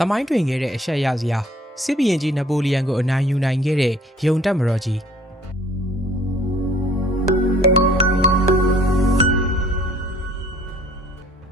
တမိုင်းတွင်ခဲ့တဲ့အရှက်ရစရာစစ်ဘီရင်ကြီးနပိုလီယန်ကိုအနိုင်ယူနိုင်ခဲ့တဲ့ယုံတက်မတော်ကြီး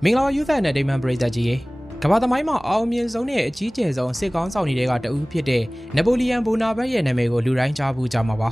မင်္ဂလာပါယူသန်နဲ့ဒိမန်ပရိသတ်ကြီးရေကမ္ဘာသမိုင်းမှာအအောင်မြင်ဆုံးနဲ့အကြီးကျယ်ဆုံးစစ်ကောင်းဆောင်တွေကတဦးဖြစ်တဲ့နပိုလီယန်ဘိုနာဘတ်ရဲ့နာမည်ကိုလူတိုင်းကြားဘူးကြမှာပါ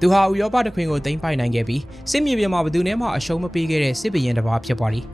သူဟာဥရောပတခွင်ကိုသိမ်းပိုက်နိုင်ခဲ့ပြီးစစ်မြေပြင်မှာဘယ်သူနဲ့မှအရှုံးမပေးခဲ့တဲ့စစ်ဘီရင်တစ်ပါးဖြစ်သွားသည်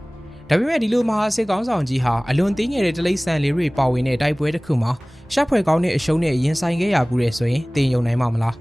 ဒါပေမဲ့ဒီလိုမဟာစစ်ကောင်းဆောင်ကြီးဟာအလွန်သိငယ်တဲ့တလိษံလေးတွေပါဝင်တဲ့တိုက်ပွဲတစ်ခုမှာရှက်ဖွယ်ကောင်းတဲ့အရှုံးနဲ့ရင်ဆိုင်ခဲ့ရဘူးတဲ့ဆိုရင်တင်ယုံနိုင်မှာမလား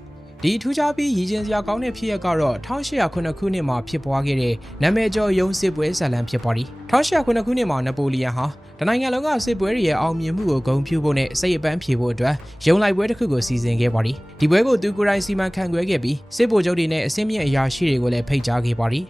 ဒီထူးခြားပြီးရည်ကျင်စရာကောင်းတဲ့ဖြစ်ရပ်ကတော့1809ခုနှစ်မှာဖြစ်ပွားခဲ့တဲ့နာမည်ကျော်ရုံးစစ်ပွဲဇာတ်လမ်းဖြစ်ပွားသည်1809ခုနှစ်မှာနပိုလီယန်ဟာတနိုင်ငံလုံးကစစ်ပွဲတွေရဲ့အောင်မြင်မှုကိုဂုဏ်ပြုဖို့နဲ့စိတ်အပန်းဖြေဖို့အတွက်ရုံလိုက်ပွဲတစ်ခုကိုစီစဉ်ခဲ့ပါသည်ဒီပွဲကိုသူကိုယ်တိုင်စီမံခန့်ခွဲခဲ့ပြီးစစ်ဗိုလ်ချုပ်တွေနဲ့အစင်းမြင့်အရာရှိတွေကိုလည်းဖိတ်ကြားခဲ့ပါသည်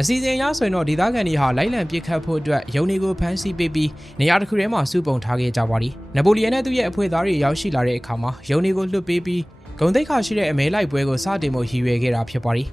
အစီအစဉ်အရဆိုရင်တော့ဒေသခံတွေဟာလိုက်လံပစ်ခတ်ဖို့အတွက်ရုံတွေကိုဖမ်းဆီးပေးပြီးနေရာတစ်ခုထဲမှာစုပုံထားခဲ့ကြပါသည်နပိုလီယန်နဲ့သူ့ရဲ့အဖွဲ့သားတွေရောက်ရှိလာတဲ့အခါမှာရုံတွေကိုလွှတ်ပေးပြီးဂုံတိတ်ခါရှိတဲ့အမဲလိုက်ပွဲကိုစတင်ဖို့ရည်ရွယ်ခဲ့တာဖြစ်ပါသည်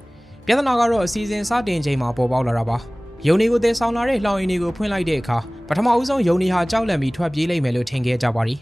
ပြဿနာကတော့အစီအစဉ်စတင်ချိန်မှာပေါ်ပေါက်လာတာပါယုံတွေကိုတည်ဆောင်လာတဲ့လှောင်ရည်တွေကိုဖွင့်လိုက်တဲ့အခါပထမဦးဆုံးယုံနေဟာကြောက်လန့်ပြီးထွက်ပြေးလိုက်မယ်လို့ထင်ခဲ့ကြပါသည်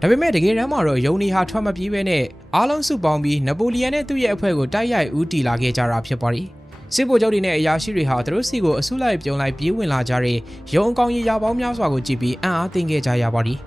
ဒါပေမဲ့တကယ်တမ်းမှာတော့ယုံနေဟာထွက်မပြေးဘဲနဲ့အားလုံးစုပေါင်းပြီးနပိုလီယန်နဲ့သူ့ရဲ့အဖွဲ့ကိုတိုက်ရိုက်ဦးတည်လာခဲ့ကြတာဖြစ်ပါသည် စစ်ဗိုလ်ချုပ်တွေနဲ့အရာရှိတွေဟာသူတို့စီကိုအဆုလိုက်ပြုံလိုက်ပြေးဝင်လာကြတဲ့ရုံအကောင်ကြီးရာပေါင်းများစွာကိုကြည့်ပြီးအံ့အားသင့်ခဲ့ကြရပါသည်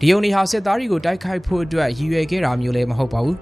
ဒီယုံနေဟာစစ်သားတွေကိုတိုက်ခိုက်ဖို့အတွက်ရည်ရွယ်ခဲ့တာမျိုးလည်းမဟုတ်ပါဘူး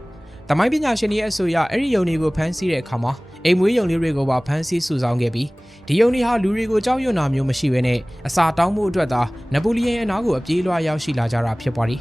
တမိုင်းပညာရှင်တွေရဲ့အဆိုအရအဲ့ဒီယုံတွေကိုဖမ်းဆီးတဲ့အခါမှာအိမ်မွေးယုံလေးတွေကိုပါဖမ်းဆီးစုဆောင်းခဲ့ပြီးဒီယုံတွေဟာလူတွေကိုကြောက်ရွံ့တာမျိုးမရှိဘဲနဲ့အစာတောင်းမှုအတွက်သာနပိုလီယန်ရဲ့အနားကိုအပြေးလွှားရောက်ရှိလာကြတာဖြစ်ပါသည်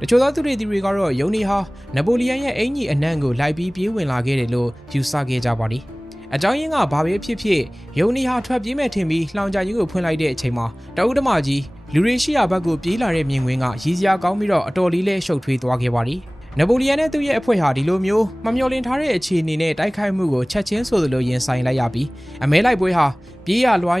တချို့သောသူတွေတွေကတော့ယုံနေဟာနပိုလီယန်ရဲ့အင်ကြီးအနံ့ကိုလိုက်ပြီးပြေးဝင်လာခဲ့တယ်လို့ယူဆခဲ့ကြပါသည် အကြောင်းရင်းကဘာပဲဖြစ်ဖြစ်ယုံနေဟာထွက်ပြေးမဲ့ထင်ပြီးလှောင်ကြကြီးကိုဖွင့်လိုက်တဲ့အချိန်မှာတအုပ်တမကြီးလူတွေရှိရာဘက်ကိုပြေးလာတဲ့မြင်ကွင်းကရည်စရာကောင်းပြီးတော့အတော်လေးလဲရှုပ်ထွေးသွားခဲ့ပါသည်နပိုလီယန်နဲ့သူ့ရဲ့အဖွဲ့ဟာဒီလိုမျိုးမမျှော်လင့်ထားတဲ့အခြေအနေနဲ့တိုက်ခိုက်မှုကိုချက်ချင်းဆိုသလိုရင်ဆိုင်လိုက်ရပြီးအမဲလိုက်ပွဲဟာပြေးရလွှား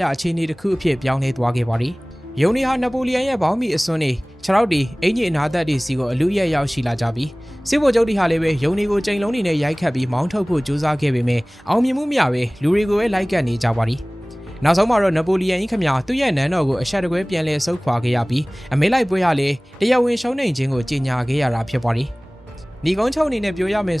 ရအခြေအနေတစ်ခုအဖြစ်ပြောင်းလဲသွားခဲ့ပါသည်။ယုံနေဟာနပိုလီယန်ရဲ့ဘောင်းမီအစွန်းနေ ခြေထောက်တီအင်ဂျင်အနာသက်တီစီကိုအလူရက်ရောက်ရှိလာကြပြီးစစ်ဗိုလ်ချုပ်တွေဟာလည်းပဲယုံနေကိုချိန်လုံးနေနဲ့ရိုက်ခတ်ပြီးမောင်းထုတ်ဖို့ကြိုးစားခဲ့ပေမဲ့အောင်မြင်မှုမရပဲလူတွေကိုပဲလိုက်ကပ်နေကြပါသည်။နောက်ဆုံးမှာတော့နပိုလီယန်ကြီးခမသူ့ရဲ့နန်းတော်ကိုအဆက်တကွဲပြန်လဲဆုတ်ခွာခဲ့ရပြီးအမဲလိုက်ပွဲဟာလည်းတရားဝင်ရှုံးနေခြင်းကိုကြေညာခဲ့ရတာဖြစ်ပါသည်။ညီကုန်းချုပ်အနေနဲ့ပြောရမယ်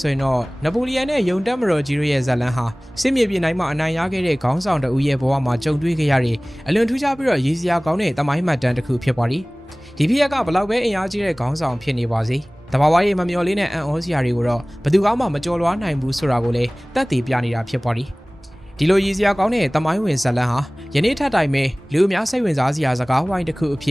ဆိုရင်တော့နပိုလီယန်နဲ့ယုံတက်မတော်ကြီးတို့ရဲ့ဇာတ်လမ်းဟာစစ်မြေပြင်တိုင်းမှာအနိုင်ရခဲ့တဲ့ခေါင်းဆောင်တဦးရဲ့ဘဝမှာကြုံတွေ့ခဲ့ရတဲ့အလွန်ထူးခြားပြီးတော့ရည်စရာကောင်းတဲ့တမိုင်းမှတ်တမ်းတစ်ခုဖြစ်ပါသည်။ ဒီဖြစ်ရက်ကဘလောက်ပဲအင်အားကြီးတဲ့ခေါင်းဆောင်ဖြစ်နေပါစေ။တဘာဝရေးမမျော်လေးနဲ့အံ့ဩစရာတွေကိုတော့ဘယ်သူမှမကြော်လွားနိုင်ဘူးဆိုတာကိုလည်းတတ်သိပြနေတာဖြစ်ပါသည်။ဒီလိုရည်စရာကောင်းတဲ့တမိုင်းဝင်ဇာတ်လမ်းဟာယနေ့ထက်တိုင်ပဲလူအများစိတ်ဝင်စားစရာစကားဝိုင်းတစ်ခုအဖြ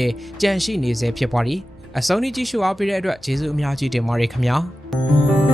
စ်ကြန့်ရှိနေစေဖြစ်ပါသည်။အဆုံးထိကြည့်ရှုအားပေးတဲ့အတွက်ကျေးဇူးအများကြီးတင်ပါတယ်ခင်ဗျာ။